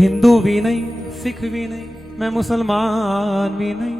ਹਿੰਦੂ ਵੀ ਨਹੀਂ, ਸਿੱਖ ਵੀ ਨਹੀਂ, ਮੈਂ ਮੁਸਲਮਾਨ ਵੀ ਨਹੀਂ।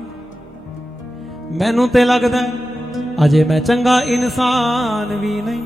ਮੈਨੂੰ ਤੇ ਲੱਗਦਾ ਅਜੇ ਮੈਂ ਚੰਗਾ ਇਨਸਾਨ ਵੀ ਨਹੀਂ।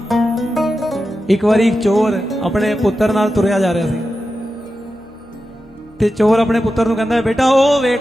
ਇੱਕ ਵਾਰੀ ਇੱਕ ਚੋਰ ਆਪਣੇ ਪੁੱਤਰ ਨਾਲ ਤੁਰਿਆ ਜਾ ਰਿਹਾ ਸੀ। ਤੇ ਚੋਰ ਆਪਣੇ ਪੁੱਤਰ ਨੂੰ ਕਹਿੰਦਾ, ਬੇਟਾ, ਉਹ ਵੇਖ,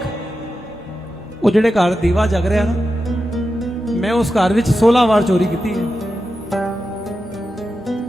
ਉਹ ਜਿਹੜੇ ਘਰ ਦੀਵਾ ਜਗ ਰਿਹਾ ਨਾ, ਮੈਂ ਉਸ ਘਰ ਵਿੱਚ 16 ਵਾਰ ਚੋਰੀ ਕੀਤੀ ਹੈ।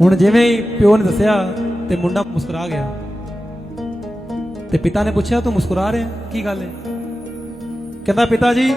ਹੁਣ ਜਿਵੇਂ ਪਿਓ ਨੇ ਦੱਸਿਆ ਤੇ ਮੁੰਡਾ ਮੁਸਕਰਾ ਗਿਆ। ਤੇ ਪਿਤਾ ਨੇ ਪੁੱਛਿਆ, ਤੂੰ ਮੁਸਕਰਾ ਰਿਹਾ? ਕੀ ਗੱਲ ਹੈ? ਕਹਿੰਦਾ, ਪਿਤਾ ਜੀ,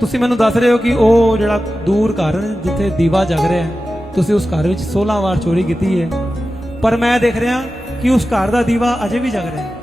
ਤੁਸੀਂ ਮੈਨੂੰ ਦੱਸ ਰਹੇ ਹੋ ਕਿ ਉਹ ਜਿਹੜਾ ਦੂਰ ਘਰ ਜਿੱਥੇ ਦੀਵਾ ਜਗ ਰਿਹਾ ਹੈ, ਤੁਸੀਂ ਉਸ ਘਰ ਵਿੱਚ 16 ਵਾਰ ਚੋਰੀ ਕੀਤੀ ਹੈ। ਪਰ ਮੈਂ ਦੇਖ ਰਿਹਾ ਕਿ ਉਸ ਘਰ ਦਾ ਦੀਵਾ ਅਜੇ ਵੀ ਜਗ ਰਿਹਾ ਹੈ।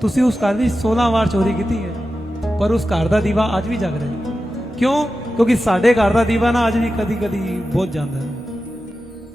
ਤੁਸੀਂ ਉਸ ਘਰ ਵਿੱਚ 16 ਵਾਰ ਚੋਰੀ ਕੀਤੀ ਹੈ, ਪਰ ਉਸ ਘਰ ਦਾ ਦੀਵਾ ਅੱਜ ਵੀ ਜਗ ਰਿਹਾ ਹੈ। ਕਿਉਂ? ਕਿਉਂਕਿ ਸਾਡੇ ਘਰ ਦਾ ਦੀਵਾ ਨਾ ਅੱਜ ਵੀ ਕਦੀ-ਕਦੀ ਬੁੱਝ ਜਾਂਦਾ ਹੈ।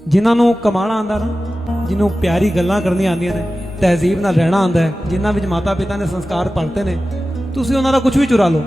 ਜਿਨ੍ਹਾਂ ਨੂੰ ਕਮਾਣਾ ਆਂਦਾ ਨਾ, ਜਿਹਨੂੰ ਪਿਆਰੀ ਗੱਲਾਂ ਕਰਨੀਆਂ ਆਉਂਦੀਆਂ ਨੇ ਤਹਿਜ਼ੀਬ ਨਾਲ ਰਹਿਣਾ ਆਂਦਾ ਹੈ, ਜਿਨ੍ਹਾਂ ਵਿੱਚ ਮਾਤਾ ਪਿਤਾ ਨੇ ਸੰਸਕਾਰ ਪੜਤੇ ਨੇ, ਤੁਸੀਂ ਉਹਨਾਂ ਦਾ ਕੁਝ ਵੀ ਚੁਰਾ ਲਓ।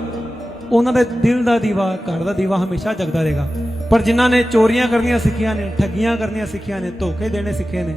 ਉਹਨਾਂ ਦੇ ਦਿਲ ਦਾ ਦੀਵਾ, ਘਰ ਦਾ ਦੀਵਾ ਹਮੇਸ਼ਾ ਜਗਦਾ ਰਹੇਗਾ। ਪਰ ਜਿਨ੍ਹਾਂ ਨੇ ਚੋਰੀਆਂ ਕਰਨੀਆਂ ਸਿੱਖੀਆਂ ਨੇ, ਠੱਗੀਆਂ ਕਰਨੀਆਂ ਸਿੱਖੀਆਂ ਨੇ, ਧੋਖੇ ਦੇਣੇ ਸਿੱਖੇ ਨੇ,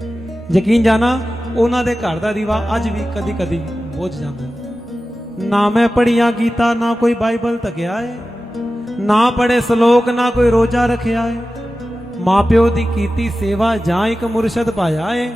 ਯਕੀਨ ਜਾਣਾ, ਉਹਨਾਂ ਦੇ ਘਰ ਦਾ ਦੀਵਾ ਅੱਜ ਵੀ ਕਦੀ-ਕਦੀ ਬੁਝ ਜਾਂਦਾ ਨਾ ਮੈਂ ਪੜੀਆਂ ਗੀਤਾ, ਨਾ ਕੋਈ ਬਾਈਬਲ ਤੱਕਿਆ ਏ। ਨਾ ਪੜੇ ਸ਼ਲੋਕ, ਨਾ ਕੋਈ ਰੋਜ਼ਾ ਰੱਖਿਆ ਏ। ਮਾਪਿਓ ਦੀ ਕੀਤੀ ਸੇਵਾ ਜਾਂ ਇੱਕ ਮੁਰਸ਼ਦ ਪਾਇਆ ਏ।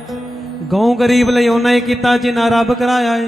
ਗਉ ਗਰੀਬ ਲਈ ਉਹਨਾਂ ਹੀ ਕੀਤਾ ਜਿਨ੍ਹਾਂ ਰੱਬ ਕਰਾਇਆ ਏ।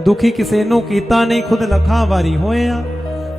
ਦੁਖੀ ਕਿਸੇ ਨੂੰ ਕੀਤਾ ਨਹੀਂ, ਖੁਦ ਲੱਖਾਂ ਵਾਰੀ ਹੋਇਆ।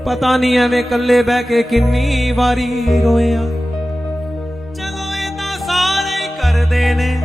ਪਤਾ ਨਹੀਂ ਐਵੇਂ ਇਕੱਲੇ ਬਹਿ ਕੇ ਕਿੰਨੀ ਵਾਰੀ ਰੋਇਆ। ਚਲੋ ਇਹ ਤਾਂ ਸਾਰੇ ਕਰਦੇ ਨੇ,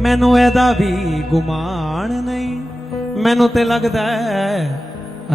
ਮੈਨੂੰ ਇਹਦਾ ਵੀ ਗੁਮਾਨ ਨਹੀਂ। ਮੈਨੂੰ ਤੇ ਲੱਗਦਾ ਹੈ,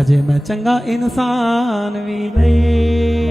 ਅਜੇ ਮੈਂ ਚੰਗਾ ਇਨਸਾਨ ਵੀ ਨਹੀਂ।